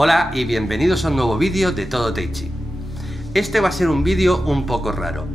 Hola y bienvenidos a un nuevo vídeo de Todo Teichi. Este va a ser un vídeo un poco raro,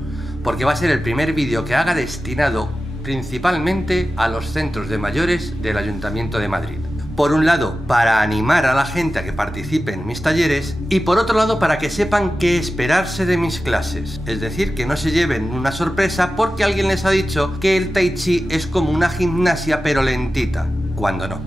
porque va a ser el primer vídeo que haga destinado principalmente a los centros de mayores del Ayuntamiento de Madrid. Por un lado, para animar a la gente a que participe en mis talleres y por otro lado para que sepan qué esperarse de mis clases. Es decir, que no se lleven una sorpresa porque alguien les ha dicho que el tai chi es como una gimnasia pero lentita, cuando no.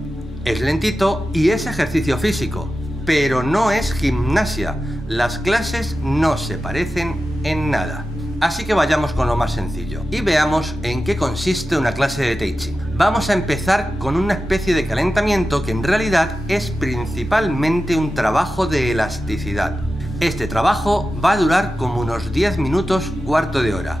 Es lentito y es ejercicio físico, pero no es gimnasia. Las clases no se parecen en nada. Así que vayamos con lo más sencillo y veamos en qué consiste una clase de Tai Chi. Vamos a empezar con una especie de calentamiento que en realidad es principalmente un trabajo de elasticidad. Este trabajo va a durar como unos 10 minutos cuarto de hora.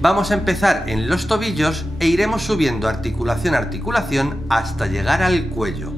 Vamos a empezar en los tobillos e iremos subiendo articulación a articulación hasta llegar al cuello,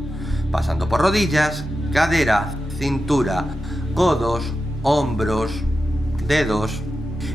pasando por rodillas, cadera, cintura, codos, hombros, dedos.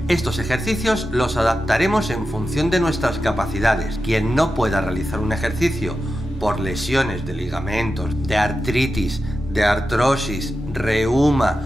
Estos ejercicios los adaptaremos en función de nuestras capacidades. Quien no pueda realizar un ejercicio por lesiones de ligamentos, de artritis, de artrosis, reuma,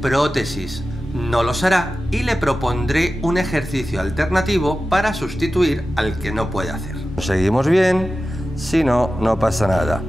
prótesis, no los hará y le propondré un ejercicio alternativo para sustituir al que no puede hacer. Seguimos bien, si no, no pasa nada.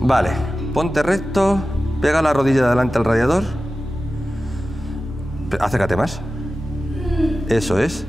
Vale, ponte recto, Pega la rodilla delante al radiador. Acércate más. Eso es.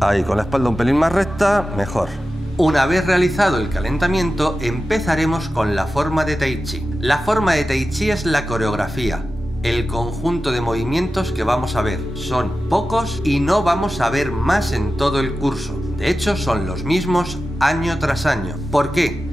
Ahí, con la espalda un pelín más recta, mejor. Una vez realizado el calentamiento, empezaremos con la forma de Tai Chi. La forma de Tai Chi es la coreografía, el conjunto de movimientos que vamos a ver. Son pocos y no vamos a ver más en todo el curso. De hecho, son los mismos año tras año. ¿Por qué?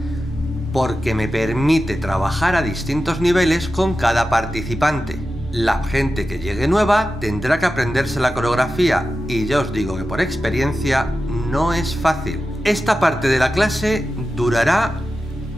Porque me permite trabajar a distintos niveles con cada participante. La gente que llegue nueva tendrá que aprenderse la coreografía y ya os digo que por experiencia no es fácil. Esta parte de la clase durará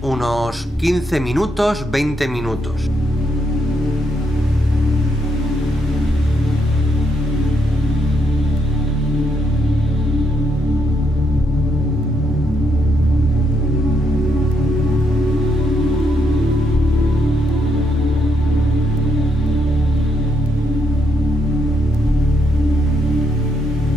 unos 15 minutos, 20 minutos.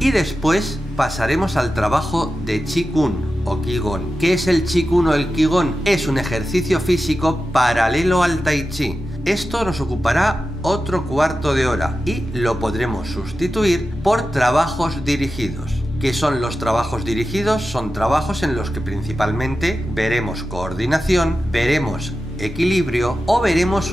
Y después pasaremos al trabajo de Qigong o Qigong. ¿Qué es el Qigong o el Qigong? Es un ejercicio físico paralelo al Tai Chi. Esto nos ocupará otro cuarto de hora y lo podremos sustituir por trabajos dirigidos. ¿Qué son los trabajos dirigidos? Son trabajos en los que principalmente veremos coordinación, veremos equilibrio o veremos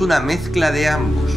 una mezcla de ambos.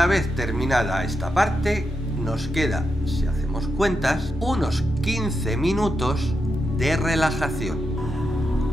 Una vez terminada esta parte, nos queda, si hacemos cuentas, unos 15 minutos de relajación.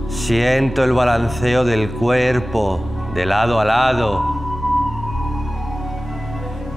Siento el balanceo del cuerpo de lado a lado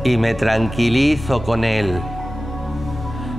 y me tranquilizo con él.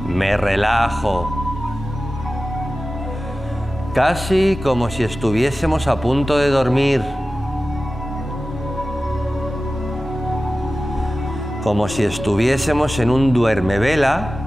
Me relajo. Casi como si estuviésemos a punto de dormir. Como si estuviésemos en un duermevela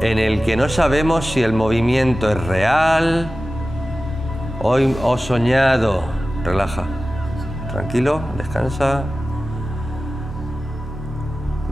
en el que no sabemos si el movimiento es real o, soñado. Relaja. Tranquilo, descansa.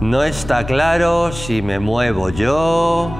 No está claro si me muevo yo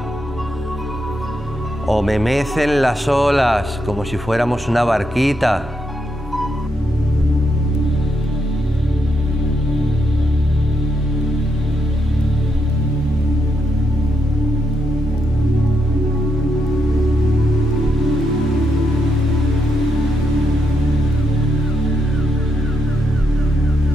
o me mecen las olas como si fuéramos una barquita.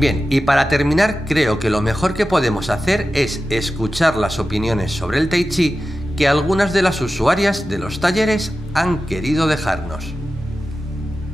Bien, y para terminar, creo que lo mejor que podemos hacer es escuchar las opiniones sobre el Tai Chi que algunas de las usuarias de los talleres han querido dejarnos.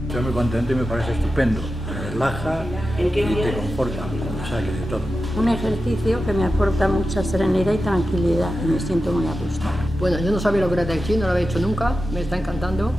Estoy muy contento y me parece estupendo. Te relaja y te conforta, o sea que de todo. Un ejercicio que me aporta mucha serenidad y tranquilidad y me siento muy a gusto. Bueno, yo no sabía lo que era Tai Chi, no lo había hecho nunca, me está encantando.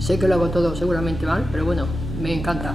Sé que lo hago todo seguramente mal, pero bueno, me encanta.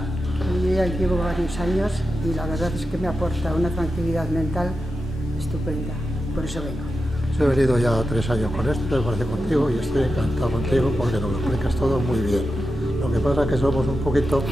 Yo ya llevo varios años y la verdad es que me aporta una tranquilidad mental estupenda. Por eso vengo. Yo he venido ya tres años con esto, me parece contigo y estoy encantado contigo porque nos lo explicas todo muy bien. Lo que pasa es que somos un poquito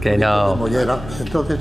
Que de no. mollera, entonces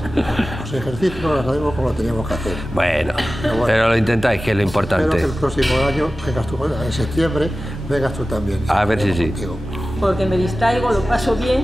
los ejercicios no los sabemos cómo lo teníamos que hacer. Bueno, bueno. pero lo intentáis, que es lo Espero que importante. el próximo año, vengas tú, en septiembre, vengas tú también. A ver si sí. Contigo. porque me distraigo, lo paso bien,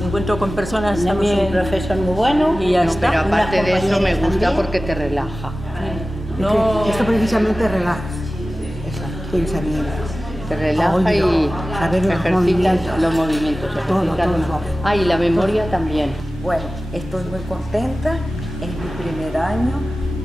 me encuentro con personas Tenemos un también profesor muy bueno y ya No, está. pero aparte de eso me gusta también. porque te relaja. No, Esto precisamente relaja. Piensa bien. Te relaja y saber los ejercitas movimientos. los movimientos. Todo, todo, todo. Ah, y la memoria también. Bueno, estoy muy contenta, es mi primer año,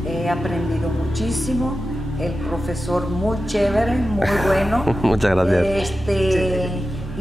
he aprendido muchísimo, el profesor muy chévere, muy bueno. Muchas gracias. Este,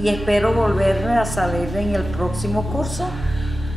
y espero volver a salir en el próximo curso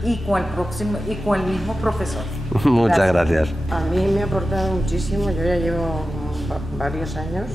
y con el, próximo, y con el mismo profesor. Muchas gracias. A mí me ha aportado muchísimo, yo ya llevo va- varios años.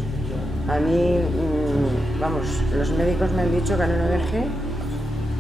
A mí, mm, vamos, los médicos me han dicho que no lo deje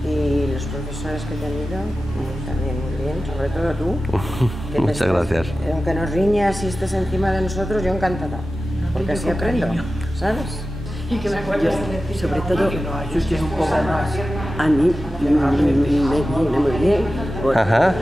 y los profesores que he tenido mm, también muy bien, sobre todo tú. que Muchas gracias. Aunque nos riñas y estés encima de nosotros, yo encantada, porque así aprendo, ¿sabes? Sobre todo, si un poco más. A mí me, viene muy bien. Ajá,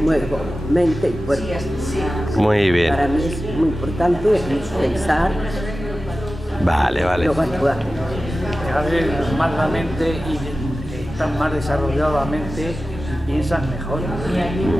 Muevo mente y cuerpo. muy bien. Para mí es muy importante pensar, Vale, vale. luego actuar. Te abre más la mente y estás más desarrollado la mente y piensas mejor.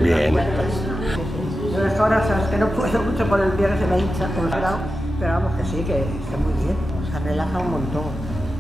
Bien. Yo es que ahora sabes que no puedo mucho por el pie que se me hincha pero vamos que sí, que está muy bien. Relaja un montón.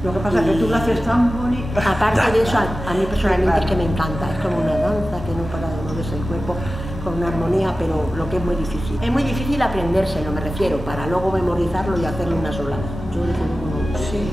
Lo que pasa es que tú lo haces tan bonito. Aparte de eso, a, a mí personalmente es que me encanta, es como una danza que no para de moverse el cuerpo con una armonía, pero lo que es muy difícil. Es muy difícil aprendérselo, me refiero, para luego memorizarlo y hacerlo una sola. Yo desde luego no. sí,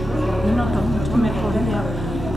noto mucho mejoría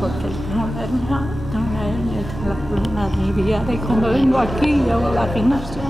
porque tengo la hernia, tengo la hernia, tengo la columna aliviada y cuando vengo aquí y hago la gimnasia,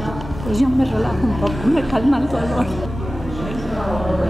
pues yo me relajo un poco, me calma el dolor.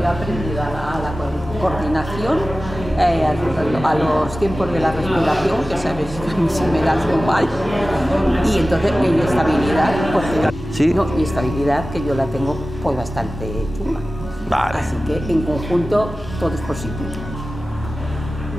He aprendido a la, a la co- coordinación, eh, a, a los tiempos de la respiración, que sabes que a mí se me da mal, y entonces y estabilidad, porque Sí. no, y estabilidad que yo la tengo pues bastante chunga. Vale. Así que en conjunto todo es posible.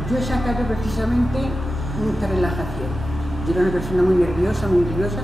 Yo he sacado precisamente mucha relajación. Yo era una persona muy nerviosa, muy nerviosa.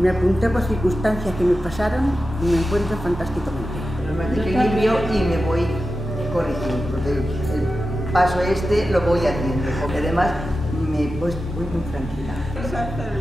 Me apunté por circunstancias que me pasaron y me encuentro fantásticamente. Me equilibrio y me voy corrigiendo. porque El, el paso este lo voy haciendo, porque además me voy, voy muy tranquila.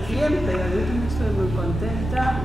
bien, pero yo estoy muy contenta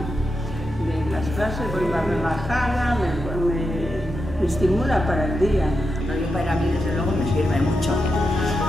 de las clases, voy más relajada, me, me, me estimula para el día. Yo para mí desde luego me sirve mucho,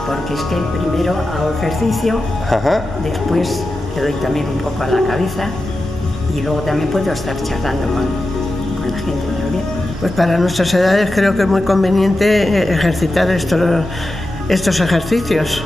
porque es que primero hago ejercicio, Ajá. después le doy también un poco a la cabeza y luego también puedo estar charlando con, Pues para nuestras edades creo que es muy conveniente eh, ejercitar estos, estos ejercicios.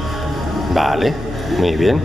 Vale, muy bien.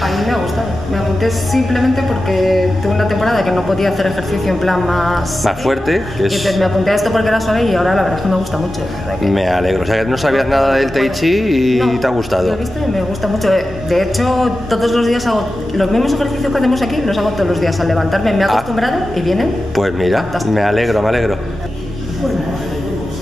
A mí me ha gustado. Me apunté simplemente porque tuve una temporada que no podía hacer ejercicio en plan más... Más fuerte, que Y es... entonces me apunté a esto porque era suave y ahora la verdad es que me gusta mucho. que- Me alegro. O sea, que no sabías nada del Tai Chi y No, te ha Lo gustado. he visto y me gusta mucho. De hecho, todos los días hago los mismos ejercicios que hacemos aquí, los hago todos los días al levantarme. Me he Ah. acostumbrado y vienen. Pues mira, me alegro, me alegro.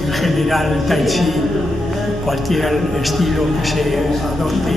en general el tai chi, cualquier estilo que se adopte,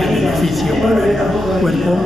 es beneficio para el cuerpo,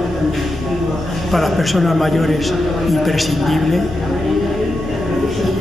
para las personas mayores imprescindible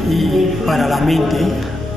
y para la mente,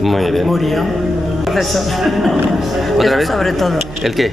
Muy bien. memoria. ¿Otra vez? Sobre todo, ¿El qué?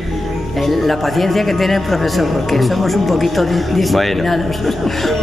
la paciencia que tiene el profesor, porque somos un poquito Bueno, disciplinados.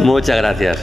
muchas gracias.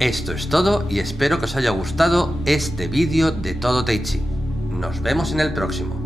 Esto es todo y espero que os haya gustado este vídeo de Todo Tai Chi. Nos vemos en el próximo.